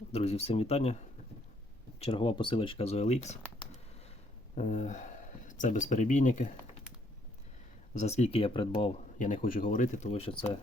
Друзі, всім вітання. Чергова посилочка з OLX. Е, Це безперебійники. За скільки я придбав, я не хочу говорити, тому що це,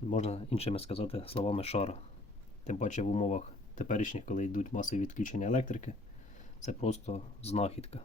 можна іншими сказати, словами шара. Тим паче в умовах теперішніх, коли йдуть масові відключення електрики, це просто знахідка.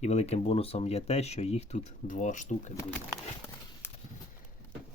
І великим бонусом є те, що їх тут два штуки, друзі.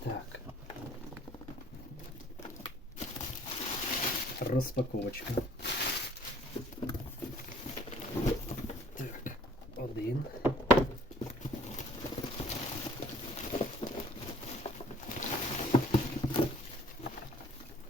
Так. Розпаковочка. Так, один.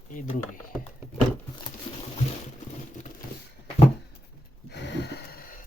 І другий.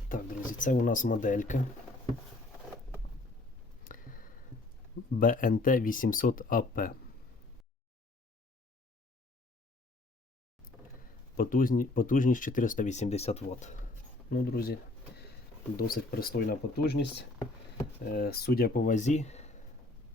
Так, друзі, це у нас моделька. BNT 800 AP. Потужність 480 Вт. Ну, друзі, досить пристойна потужність. Е, Судя по вазі,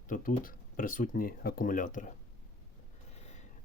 то тут присутні акумулятори.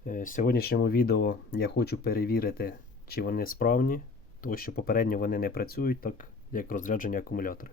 Е, В сьогоднішньому відео я хочу перевірити, чи вони справні, тому що попередньо вони не працюють так, як розряджені акумулятори.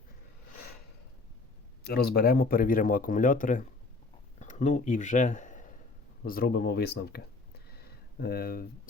Розберемо, перевіримо акумулятори. Ну і вже зробимо висновки.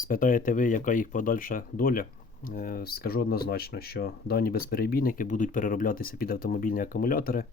Спитаєте ви, яка їх подальша доля? Е, Скажу однозначно, що дані безперебійники будуть перероблятися під автомобільні акумулятори.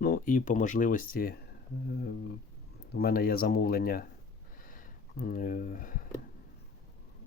Ну і по можливості е, в мене є замовлення е,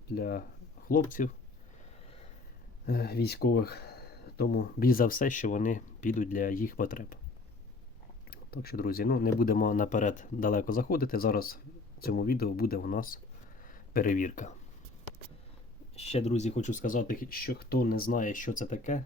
для хлопців військових. Тому більш за все, що вони підуть для їх потреб. Так що, друзі, ну не будемо наперед далеко заходити. Зараз в цьому відео буде у нас перевірка. Ще, друзі, хочу сказати, що хто не знає, що це таке,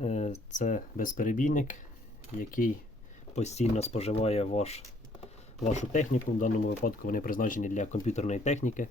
е, це безперебійник, який постійно споживає ваш, вашу техніку. В даному випадку вони призначені для комп'ютерної техніки.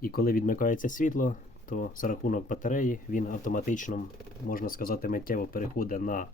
І коли відмикається світло, то за рахунок батареї він автоматично, можна сказати, миттєво переходить на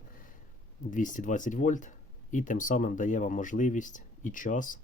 220 вольт і тим самим дає вам можливість і час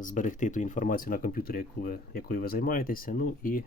зберегти ту інформацію на комп'ютері, яку ви, якою ви займаєтеся, ну і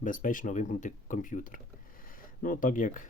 безпечно вимкнути комп'ютер. Ну, так як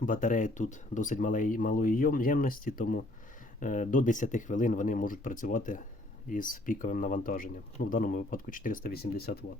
батарея тут досить малої, малої ємності, тому е, до 10 хвилин вони можуть працювати із піковим навантаженням. Ну, в даному випадку 480 Вт.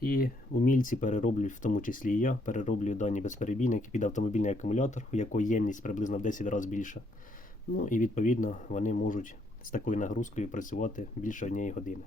І умільці перероблюють, в тому числі і я, перероблюю дані безперебійники під автомобільний акумулятор, у якої ємність приблизно в 10 разів більша. Ну і відповідно вони можуть з такою нагрузкою працювати більше однієї години.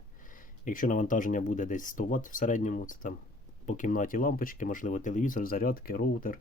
Якщо навантаження буде десь 100 Вт в середньому, це там по кімнаті лампочки, можливо, телевізор, зарядки, роутер,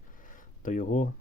то його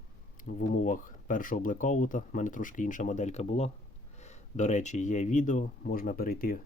в умовах першого блекаута, в мене трошки інша моделька була. До речі, є відео, можна перейти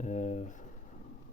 е,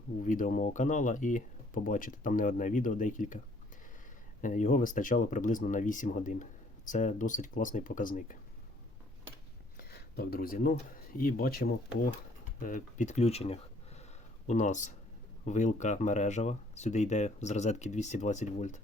у відео мого каналу і побачити там не одне відео, декілька. Е, Його вистачало приблизно на 8 годин. Це досить класний показник. Так, друзі, ну і бачимо по е, підключеннях. У нас вилка мережева, сюди йде з розетки 220 вольт.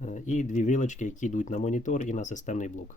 Е, І дві вилочки, які йдуть на монітор і на системний блок.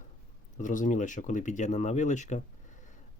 Зрозуміло, що коли під'єднана вилочка,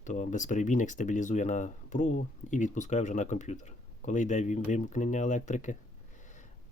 то безперебійник стабілізує напругу і відпускає вже на комп'ютер. Коли йде вимкнення електрики,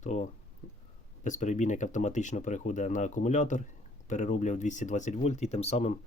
то безперебійник автоматично переходить на акумулятор, перероблює в 220 вольт і тим самим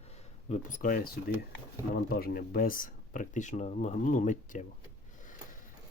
випускає сюди навантаження без практично ну, миттєво.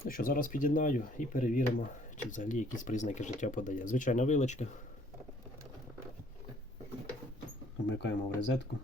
Ну що, зараз під'єднаю і перевіримо, чи взагалі якісь признаки життя подає. Звичайна вилочка. Вмикаємо в розетку.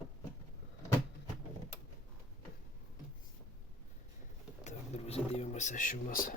Так, друзі, дивимося, що у нас.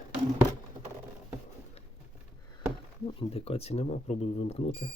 Ну, індикації нема, пробую вимкнути.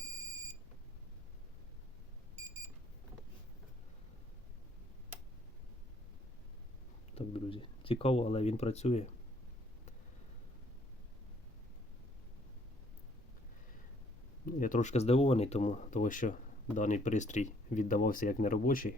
Так, друзі, цікаво, але він працює. Я трошки здивований, тому, тому що даний пристрій віддавався як неробочий.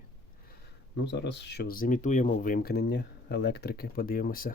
Ну, зараз що, зімітуємо вимкнення електрики, подивимося.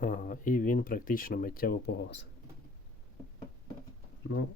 Ага, і він практично миттєво погас. Ну,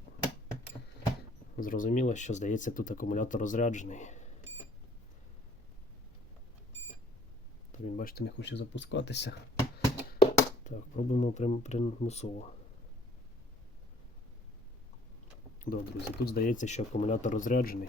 зрозуміло, що здається, тут акумулятор розряджений. Він, бачите, не хоче запускатися. Так, пробуємо прим- примусово. Да, друзі, тут здається, що акумулятор розряджений.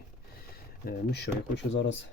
Е, ну що, я хочу зараз.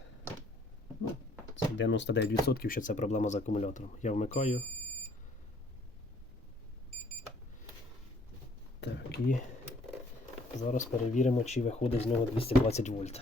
Ну, це 99% що це проблема з акумулятором. Я вмикаю. Так, і зараз перевіримо, чи виходить з нього 220 вольт.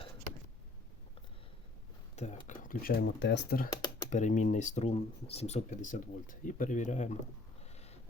Так, включаємо тестер, перемінний струм 750 вольт. І перевіряємо.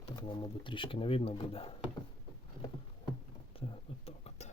Так, вам, мабуть, трішки не видно буде. Так, отак от.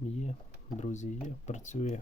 Є, друзі, є, працює.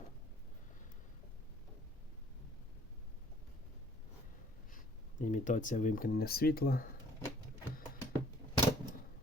Імітація вимкнення світла.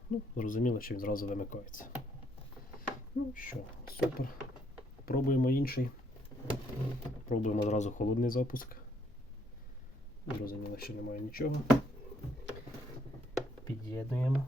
Ну, зрозуміло, що він зразу вимикається. Ну що, супер. Пробуємо інший. Пробуємо одразу холодний запуск. Зрозуміло, що немає нічого. Під'єднуємо.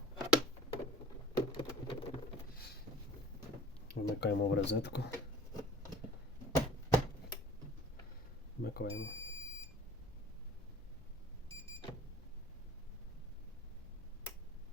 Вмикаємо в розетку. Вмикаємо.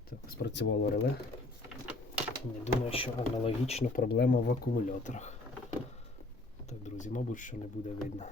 Так, спрацювало реле. Я думаю, що аналогічно проблема в акумуляторах. Так, друзі, мабуть, що не буде видно.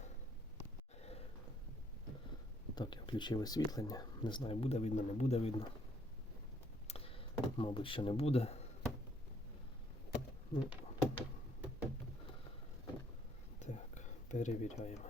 Так, я включив освітлення. Не знаю, буде видно, не буде видно. Мабуть, що не буде. Ну, так, перевіряємо.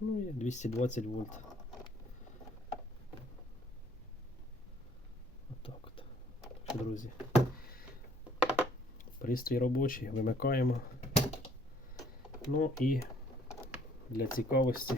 Ну, є 220 вольт. Отак от. Друзі. Пристрій робочий, вимикаємо. Ну і для цікавості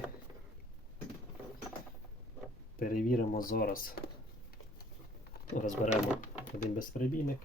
перевіримо зараз. Розберемо один безперебійник.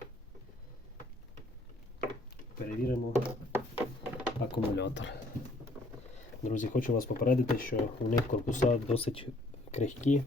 Перевіримо акумулятор. Друзі, хочу вас попередити, що у них корпуса досить крихкі,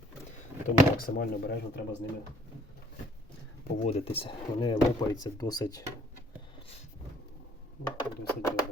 тому максимально обережно треба з ними поводитися. Вони лопаються досить, ну, досить добре.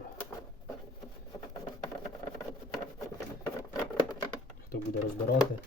Хто буде розбирати,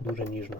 дуже ніжно.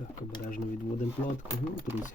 Так, обережно відводимо платку. Ну, друзі.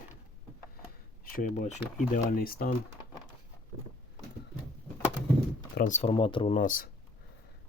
Що я бачу? Ідеальний стан. Трансформатор у нас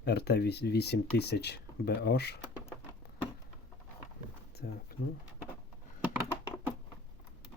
RT8000BH. Так, ну.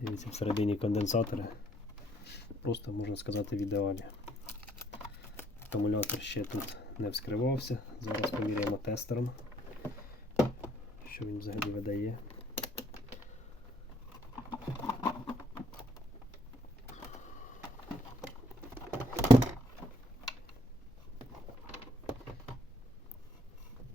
Дивіться, всередині конденсатори. Просто можна сказати в ідеалі. Акумулятор ще тут не вскривався. Зараз поміряємо тестером, що він взагалі видає.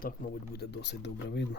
Так, мабуть, буде досить добре видно.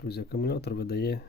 Друзі, акумулятор видає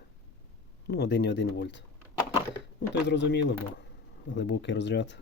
ну, 1,1 вольт. Ну, то й зрозуміло, бо глибокий розряд.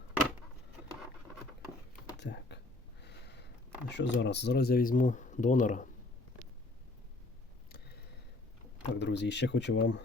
Так. Ну що зараз? Зараз я візьму донора. Так, друзі, ще хочу вам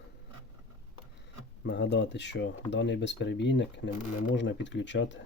нагадати, що даний безперебійник не, не можна підключати.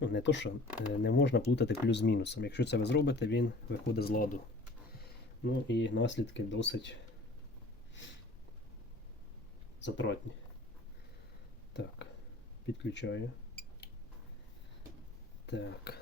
Ну, не то, що е, не можна плутати плюс з мінусом. Якщо це ви зробите, він виходить з ладу. Ну і наслідки досить затратні. Так, підключаю. Так.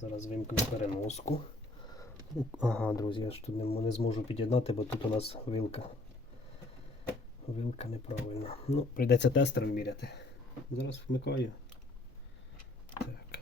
Зараз вимкну переноску. Ага, друзі, я ж тут не зможу під'єднати, бо тут у нас вилка. Вилка неправильна. Ну, прийдеться тестером міряти. Зараз вмикаю. Так.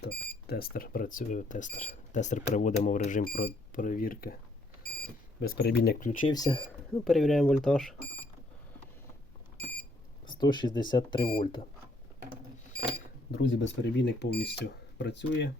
Так, тестер працює, тестер. Тестер переводимо в режим перевірки. Безперебійник включився. Ну, перевіряємо вольтаж. 163 вольта. Друзі, безперебійник повністю працює.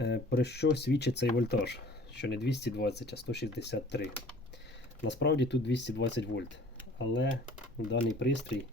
Е, Про що свідчить цей вольтаж? Що не 220, а 163. Насправді тут 220 вольт. Але даний пристрій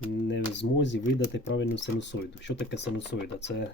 не в змозі видати правильну синусоїду. Що таке синусоїда? Це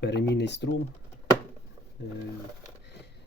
перемінний струм. Е,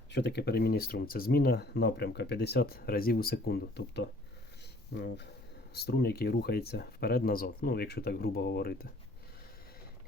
Що таке перемінний струм? Це зміна напрямка 50 разів у секунду. Тобто е, струм, який рухається вперед-назад, ну, якщо так грубо говорити.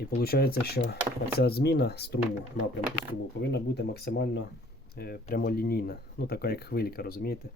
І виходить, що ця зміна струму, напрямку струму повинна бути максимально е, прямолінійна, ну така як хвилька, розумієте?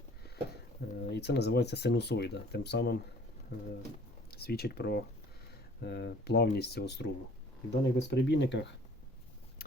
Е, і це називається синусоїда. Тим самим е, свідчить про плавність цього струму. В даних безперебійниках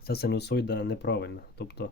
ця синусоїда неправильна, тобто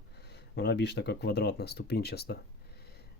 вона більш така квадратна, ступінчаста.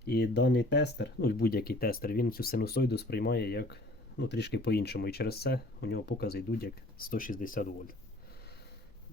І даний тестер, ну будь-який тестер, він цю синусоїду сприймає як ну, трішки по-іншому. І через це у нього покази йдуть як 160 вольт.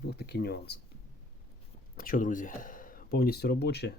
Ось такий нюанс. Що, друзі, повністю робоче.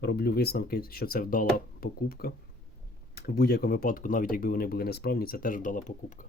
Роблю висновки, що це вдала покупка. В будь-якому випадку, навіть якби вони були несправні, це теж вдала покупка.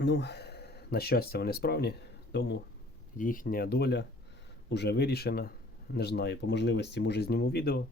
Ну, на щастя, вони справні, тому їхня доля вже вирішена. Не знаю, по можливості може зніму відео.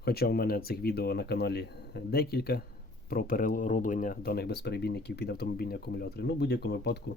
Хоча в мене цих відео на каналі декілька про перероблення даних безперебійників під автомобільні акумулятори. Ну, в будь-якому випадку,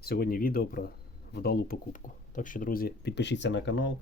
сьогодні відео про вдалу покупку. Так що, друзі, підпишіться на канал,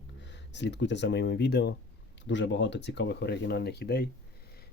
слідкуйте за моїми відео. Дуже багато цікавих оригінальних ідей.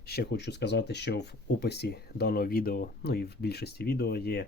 Ще хочу сказати, що в описі даного відео, ну і в більшості відео є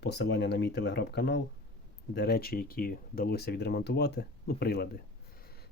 посилання на мій телеграм-канал, де речі, які вдалося відремонтувати, ну, прилади,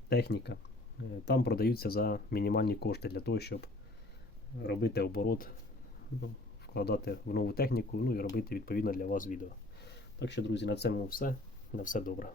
техніка. Е, Там продаються за мінімальні кошти для того, щоб робити оборот, вкладати в нову техніку, ну і робити відповідно для вас відео. Так що, друзі, на цьому все. На все добре.